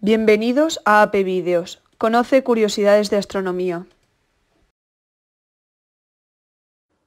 Bienvenidos a AP Videos. Conoce curiosidades de astronomía.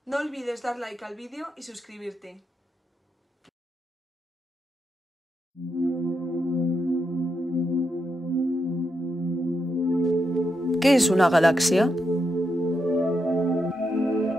No olvides dar like al vídeo y suscribirte. ¿Qué es una galaxia?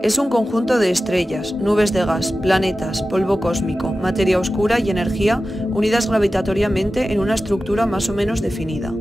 Es un conjunto de estrellas, nubes de gas, planetas, polvo cósmico, materia oscura y energía unidas gravitatoriamente en una estructura más o menos definida.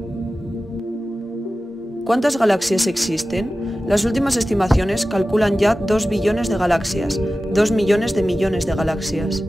¿Cuántas galaxias existen? Las últimas estimaciones calculan ya 2 billones de galaxias, 2 millones de millones de galaxias.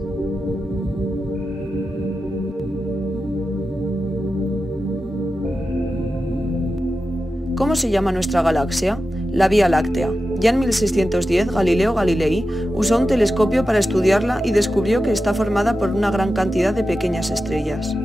¿Cómo se llama nuestra galaxia? La Vía Láctea. Ya en 1610 Galileo Galilei usó un telescopio para estudiarla y descubrió que está formada por una gran cantidad de pequeñas estrellas.